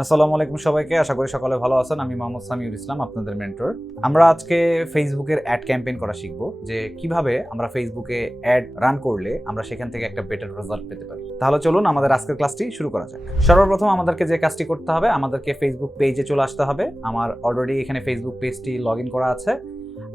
আসসালামু আলাইকুম সবাইকে, আশা করি সকালে ভালো আছেন। আমি মোহাম্মদ সামিউল ইসলাম, আপনাদের মেন্টর আমরা আজকে ফেসবুকের অ্যাড ক্যাম্পেইন করা শিখব, যে কীভাবে আমরা ফেসবুকে অ্যাড রান করলে আমরা সেখান থেকে একটা বেটার রেজাল্ট পেতে পারি। তাহলে চলুন আমাদের আজকের ক্লাসটি শুরু করা যাক। সর্বপ্রথম আমাদেরকে যে কাজটি করতে হবে, আমাদেরকে ফেসবুক পেজে চলে আসতে হবে। আমার অলরেডি এখানে ফেসবুক পেজটি লগ করা আছে।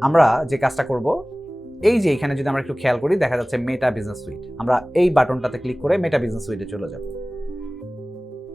আমরা যে কাজটা করব, এই যে এখানে যদি আমরা একটু খেয়াল করি, দেখা যাচ্ছে মেটা বিজনেস সুইট আমরা এই বাটনটাতে ক্লিক করে মেটা বিজনেস সুইটে চলে যাব।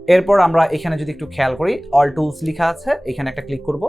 এরপর আমরা এখানে যদি একটু খেয়াল করি অল টুলস লেখা আছে, এখানে একটা ক্লিক করব।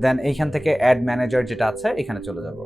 দেন এইখান থেকে অ্যাড ম্যানেজার যেটা আছে, এখানে চলে যাব।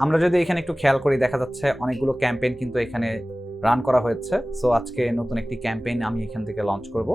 আমরা যদি এখানে একটু খেয়াল করি, দেখা যাচ্ছে অনেকগুলো ক্যাম্পেইন কিন্তু এখানে রান করা হয়েছে। সো আজকে নতুন একটি ক্যাম্পেইন আমি এখান থেকে লঞ্চ করব।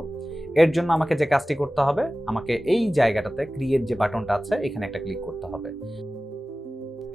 এর জন্য আমাকে যে কাজটি করতে হবে, আমাকে এই জায়গাটাতে ক্রিয়েট যে বাটনটা আছে, এখানে একটা ক্লিক করতে হবে।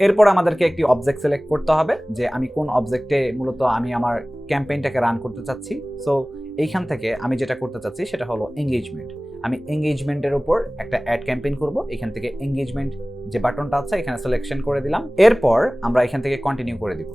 এরপর আমাদেরকে একটি অবজেক্ট সিলেক্ট করতে হবে যে আমি কোন অবজেক্টে মূলত আমি আমার ক্যাম্পেইনটাকে রান করতে চাচ্ছি। সো এইখান থেকে আমি যেটা করতে চাচ্ছি সেটা হলো এঙ্গেজমেন্ট আমি এঙ্গেজমেন্টের উপর একটা অ্যাড ক্যাম্পেইন করব। এখান থেকে এঙ্গেজমেন্ট যে বাটনটা আছে, এখানে সিলেকশন করে দিলাম। এরপর আমরা এখান থেকে কন্টিনিউ করে দিব।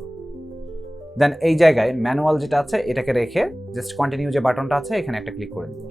দেন এই জায়গায় ম্যানুয়াল যেটা আছে, এটাকে রেখে জাস্ট কন্টিনিউ যে বাটনটা আছে, এখানে একটা ক্লিক করে দিব।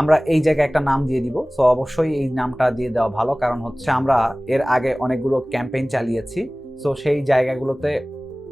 আমরা এই জায়গায় একটা নাম দিয়ে দিব। সো অবশ্যই এই নামটা দিয়ে দেওয়া ভালো, কারণ হচ্ছে আমরা এর আগে অনেকগুলো ক্যাম্পেইন চালিয়েছি। সো সেই জায়গাগুলোতে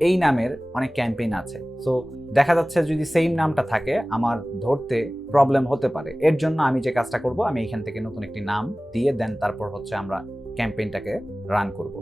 এই নামের অনেক ক্যাম্পেইন আছে। সো দেখা যাচ্ছে যদি সেম নামটা থাকে, আমার ধরতে প্রবলেম হতে পারে। এর জন্য আমি যে কাজটা করব, আমি এখান থেকে নতুন একটি নাম দিয়ে দেন তারপর হচ্ছে আমরা ক্যাম্পেইনটাকে রান করব।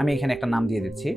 আমি এখানে একটা নাম দিয়ে দিচ্ছি।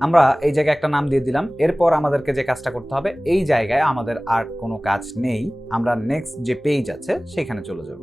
আমরা এই জায়গায় একটা নাম দিয়ে দিলাম। এরপর আমাদেরকে যে কাজটা করতে হবে, এই জায়গায় আমাদের আর কোনো কাজ নেই। আমরা নেক্সট যে পেজ আছে, সেখানে চলে যাব।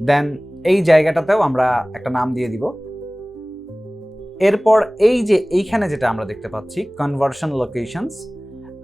দেন এই জায়গাটাতেও আমরা একটা নাম দিয়ে দিব। এরপর এই যে এইখানে যেটা আমরা দেখতে পাচ্ছি কনভার্সন লোকেশনস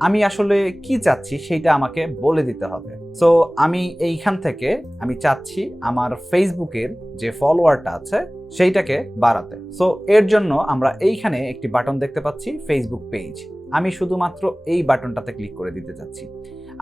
আমি আসলে কি চাচ্ছি সেইটা আমাকে বলে দিতে হবে। সো আমি এইখান থেকে আমি চাচ্ছি আমার ফেসবুকের যে ফলোয়ারটা আছে সেইটাকে বাড়াতে। সো এর জন্য আমরা এইখানে একটি বাটন দেখতে পাচ্ছি ফেসবুক পেজ আমি শুধুমাত্র এই বাটনটাতে ক্লিক করে দিতে চাচ্ছি।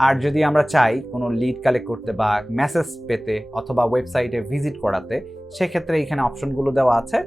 আর যদি আমরা চাই কোনো লিড কালেক্ট করতে বা মেসেজ পেতে অথবা ওয়েবসাইটে ভিজিট করাতে, সেক্ষেত্রে এইখানে অপশনগুলো দেওয়া আছে।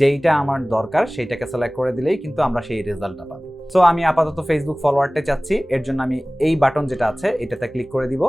যেইটা আমার দরকার, সেইটাকে সিলেক্ট করে দিলেই কিন্তু আমরা সেই রেজাল্টটা পাবো। সো আমি আপাতত ফেসবুক ফলোয়ারটা চাচ্ছি এর জন্য আমি এই বাটন যেটা আছে, এটাতে ক্লিক করে দিব।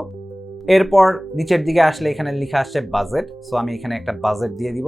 এরপর নিচের দিকে আসলে এখানে লেখা আসছে বাজেট সো আমি এখানে একটা বাজেট দিয়ে দিব।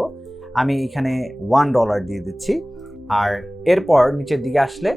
আমি এখানে ওয়ান ডলার দিয়ে দিচ্ছি। আর এরপর নিচের দিকে আসলে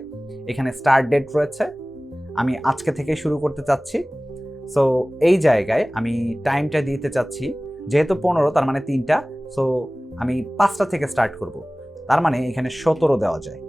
এখানে স্টার্ট ডেট রয়েছে। আমি আজকে থেকে শুরু করতে চাচ্ছি। সো এই জায়গায় আমি টাইমটা দিতে চাচ্ছি। যেহেতু পনেরো, তার মানে তিনটা। সো আমি পাঁচটা থেকে স্টার্ট করব। তার মানে এখানে সতেরো দেওয়া যায়।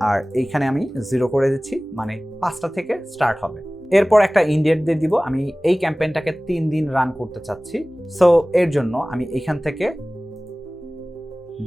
আর এইখানে আমি জিরো করে দিচ্ছি মানে পাঁচটা থেকে স্টার্ট হবে। এরপর একটা ইন্ডিয়েট দিয়ে দিব। আমি এই ক্যাম্পেইনটাকে তিন দিন রান করতে চাচ্ছি। সো এর জন্য আমি এইখান থেকে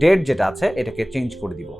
ডেট যেটা আছে, এটাকে চেঞ্জ করে দিব।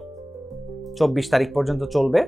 চব্বিশ তারিখ পর্যন্ত চলবে।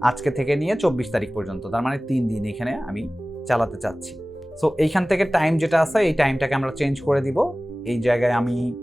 আজকে থেকে নিয়ে চব্বিশ তারিখ পর্যন্ত, তার মানে তিন দিন এখানে আমি চালাতে চাচ্ছি। সো এইখান থেকে টাইম যেটা আছে, এই টাইমটাকে আমরা চেঞ্জ করে দিব। এই জায়গায় আমি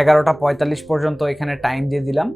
এগারোটা পঁয়তাল্লিশ পর্যন্ত এখানে টাইম দিয়ে দিলাম।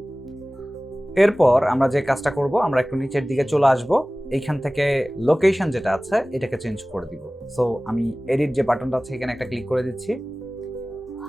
এরপর আমরা যে কাজটা করব, আমরা একটু নিচের দিকে চলে আসব। এইখান থেকে লোকেশন যেটা আছে, এটাকে চেঞ্জ করে দিব। সো আমি এডিট যে বাটনটা আছে, এখানে একটা ক্লিক করে দিচ্ছি।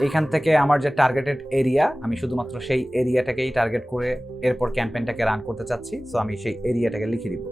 এইখান থেকে আমার যে টার্গেটেড এরিয়া আমি শুধুমাত্র সেই এরিয়াটাকেই টার্গেট করে এরপর ক্যাম্পেইনটাকে রান করতে চাচ্ছি সো আমি সেই এরিয়াটাকে লিখে দিব।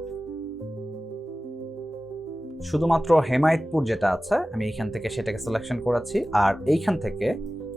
শুধুমাত্র হেমায়তপুর যেটা আছে, আমি এইখান থেকে সেটাকে সিলেকশন করাচ্ছি, আর এইখান থেকে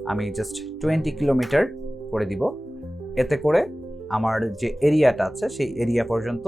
আমি জাস্ট টোয়েন্টি কিলোমিটার করে দিব। এতে করে আমার যে এরিয়াটা আছে, সেই এরিয়া পর্যন্ত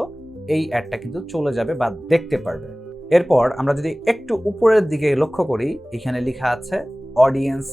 এই অ্যাডটা কিন্তু চলে যাবে বা দেখতে পারবে। এরপর আমরা যদি একটু উপরের দিকে লক্ষ্য করি, এখানে লেখা আছে অডিয়েন্স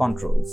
কন্ট্রোলস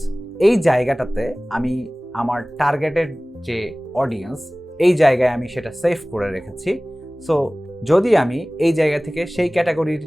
এই জায়গাটাতে আমি আমার টার্গেটেড যে অডিয়েন্স এই জায়গায় আমি সেটা সেভ করে রেখেছি। সো যদি আমি এই জায়গা থেকে সেই ক্যাটাগরির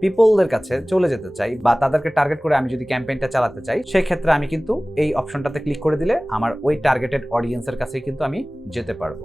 পিপলদের কাছে চলে যেতে চাই বা তাদেরকে টার্গেট করে আমি যদি ক্যাম্পেইনটা চালাতে চাই, সেক্ষেত্রে আমি কিন্তু এই অপশনটাতে ক্লিক করে দিলে আমার ওই টার্গেটেড অডিয়েন্সের কাছেই কিন্তু আমি যেতে পারব।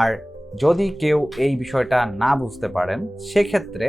আর যদি কেউ এই বিষয়টা না বুঝতে পারেন, সেক্ষেত্রে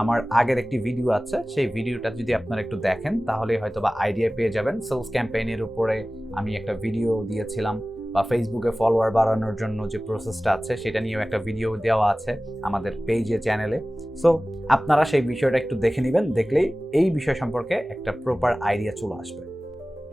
আমার আগের একটি ভিডিও আছে, সেই ভিডিওটা যদি আপনারা একটু দেখেন, তাহলে হয়তো বা আইডিয়া পেয়ে যাবেন। সেলস ক্যাম্পেইনের উপরে আমি একটা ভিডিও দিয়েছিলাম, বা ফেসবুকে ফলোয়ার বাড়ানোর জন্য যে প্রসেসটা আছে, সেটা নিয়েও একটা ভিডিও দেওয়া আছে আমাদের পেজে চ্যানেলে সো আপনারা সেই বিষয়টা একটু দেখে নেবেন, দেখলেই এই বিষয় সম্পর্কে একটা প্রপার আইডিয়া চলে আসবে।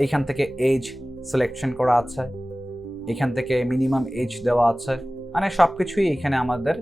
এইখান থেকে এজ সিলেকশন করা আছে, এখান থেকে মিনিমাম এজ দেওয়া আছে মানে সব কিছুই এখানে আমাদের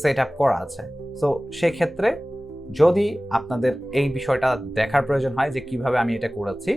সেট আপ করা আছে। সো সেক্ষেত্রে যদি আপনাদের এই বিষয়টা দেখার প্রয়োজন হয় যে কীভাবে আমি এটা করেছি,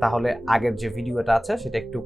তাহলে আগের যে ভিডিওটা আছে সেটা একটু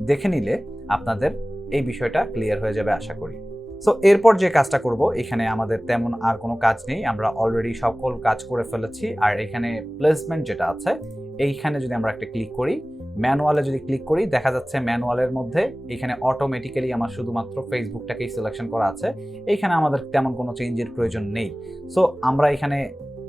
দেখে নিলে আপনাদের এই বিষয়টা ক্লিয়ার হয়ে যাবে আশা করি। সো এরপর যে কাজটা করব, এখানে আমাদের তেমন আর কোনো কাজ নেই। আমরা অলরেডি সকল কাজ করে ফেলেছি। আর এখানে প্লেসমেন্ট যেটা আছে, এইখানে যদি আমরা একটা ক্লিক করি ম্যানুয়ালে যদি ক্লিক করি, দেখা যাচ্ছে ম্যানুয়ালের মধ্যে এখানে অটোমেটিক্যালি আমার শুধুমাত্র ফেসবুকটাকেই সিলেকশন করা আছে। এইখানে আমাদের তেমন কোনো চেঞ্জের প্রয়োজন নেই। সো আমরা এখানে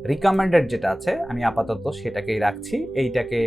রিকমেন্ডেড যেটা আছে, আমি আপাতত সেটাকেই রাখছি। এইটাকে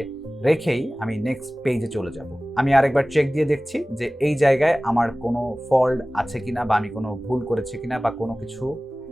রেখেই আমি নেক্সট পেজে চলে যাব। আমি আরেকবার চেক দিয়ে দেখছি যে এই জায়গায় আমার কোনো ফল্ট আছে কিনা বা আমি কোনো ভুল করেছি কিনা বা কোনো কিছু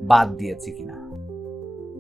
বাদ দিয়েছি কিনা।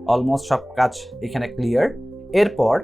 অলমোস্ট সব কাজ এখানে ক্লিয়ার এরপর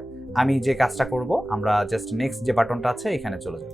আমি যে কাজটা করব, আমরা জাস্ট নেক্সট যে বাটনটা আছে, এখানে চলে যাব।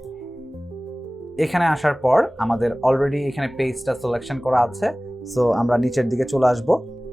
এখানে আসার পর আমাদের অলরেডি এখানে পেজটা সিলেকশন করা আছে সো আমরা নিচের দিকে চলে আসব।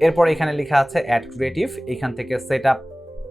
এরপর এখানে লেখা আছে অ্যাড ক্রিয়েটিভ এখান থেকে সেট আপ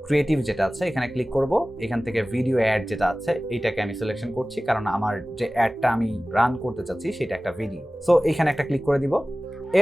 ক্রিয়েটিভ যেটা আছে, এখানে ক্লিক করব। এখান থেকে ভিডিও অ্যাড যেটা আছে এইটাকে আমি সিলেকশন করছি, কারণ আমার যে অ্যাডটা আমি রান করতে চাচ্ছি, সেটা একটা ভিডিও সো এখানে একটা ক্লিক করে দিব।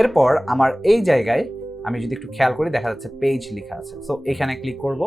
এরপর আমার এই জায়গায় আমি যদি একটু খেয়াল করি, দেখা যাচ্ছে পেজ লেখা আছে। সো এখানে ক্লিক করব।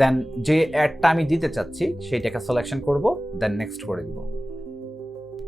দেন যে অ্যাডটা আমি দিতে চাচ্ছি, সেইটাকে সিলেকশন করব দেন নেক্সট করে দিব।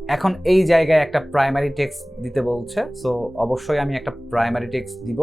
এখন এই জায়গায় একটা প্রাইমারি টেক্সট দিতে বলছে সো অবশ্যই আমি একটা প্রাইমারি টেক্সট দিব।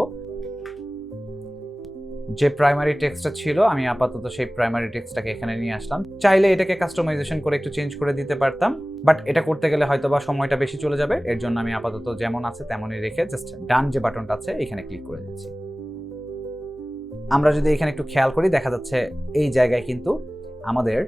যে প্রাইমারি টেক্সটটা ছিল, আমি আপাতত সেই প্রাইমারি টেক্সটটাকে এখানে নিয়ে আসলাম। চাইলে এটাকে কাস্টমাইজেশন করে একটু চেঞ্জ করে দিতে পারতাম বাট এটা করতে গেলে হয়তো বা সময়টা বেশি চলে যাবে, এর জন্য আমি আপাতত যেমন আছে তেমনই রেখে জাস্ট ডান যে বাটনটা আছে, এখানে ক্লিক করে দিচ্ছি। আমরা যদি এখানে একটু খেয়াল করি, দেখা যাচ্ছে এই জায়গায় কিন্তু আমাদের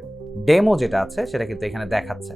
ডেমো যেটা আছে, সেটা কিন্তু এখানে দেখাচ্ছে।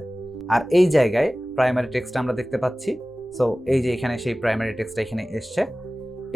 আর এই জায়গায় প্রাইমারি টেক্সটটা আমরা দেখতে পাচ্ছি। সো এই যে এখানে সেই প্রাইমারি টেক্সটটা এখানে এসছে।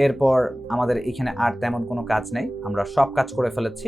এরপর আমাদের এখানে আর তেমন কোনো কাজ নেই। আমরা সব কাজ করে ফেলেছি।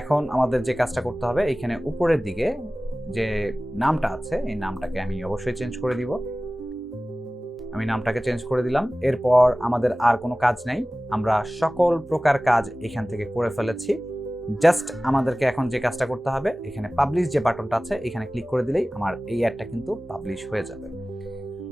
এখন আমাদের যে কাজটা করতে হবে, এখানে উপরের দিকে যে নামটা আছে, এই নামটাকে আমি অবশ্যই চেঞ্জ করে দিব। আমি নামটাকে চেঞ্জ করে দিলাম। এরপর আমাদের আর কোনো কাজ নেই। আমরা সকল প্রকার কাজ এখান থেকে করে ফেলেছি। জাস্ট আমাদেরকে এখন যে কাজটা করতে হবে, এখানে পাবলিশ যে বাটনটা আছে, এখানে ক্লিক করে দিলেই আমার এই অ্যাডটা কিন্তু পাবলিশ হয়ে যাবে।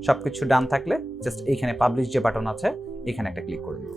সব কিছু ডান থাকলে জাস্ট এইখানে পাবলিশ যে বাটন আছে, এখানে একটা ক্লিক করে দিব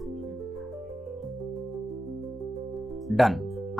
ডান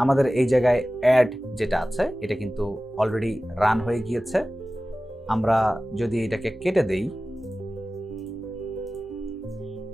আমাদের এই জায়গায় অ্যাড যেটা আছে, এটা কিন্তু অলরেডি রান হয়ে গিয়েছে। আমরা যদি এটাকে কেটে দেই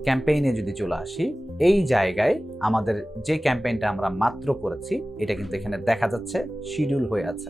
ক্যাম্পেইনে যদি চলে আসি, এই জায়গায় আমাদের যে ক্যাম্পেইনটা আমরা মাত্র করেছি, এটা কিন্তু এখানে দেখা যাচ্ছে শিডিউল হয়ে আছে।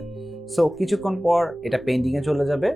সো কিছুক্ষণ পর এটা পেন্ডিংয়ে চলে যাবে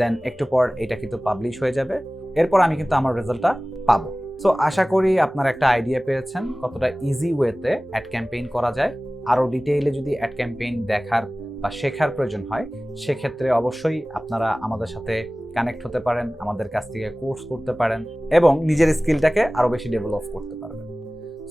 দেন একটু পর এটা কিন্তু পাবলিশ হয়ে যাবে, এরপর আমি কিন্তু আমার রেজাল্টটা পাবো। সো আশা করি আপনারা একটা আইডিয়া পেয়েছেন কতটা ইজি ওয়েতে অ্যাড ক্যাম্পেইন করা যায়। আরও ডিটেইলে যদি অ্যাড ক্যাম্পেইন দেখার বা শেখার প্রয়োজন হয়, সেক্ষেত্রে অবশ্যই আপনারা আমাদের সাথে কানেক্ট হতে পারেন, আমাদের কাছ থেকে কোর্স করতে পারেন এবং নিজের স্কিলটাকে আরও বেশি ডেভেলপ করতে পারবেন।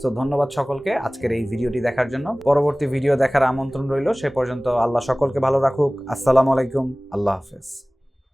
সো ধন্যবাদ সকলকে আজকের এই ভিডিওটি দেখার জন্য। পরবর্তী ভিডিও দেখার আমন্ত্রণ রইল, সে পর্যন্ত আল্লাহ সকলকে ভালো রাখুক। আসসালামু আলাইকুম, আল্লাহ হাফেজ।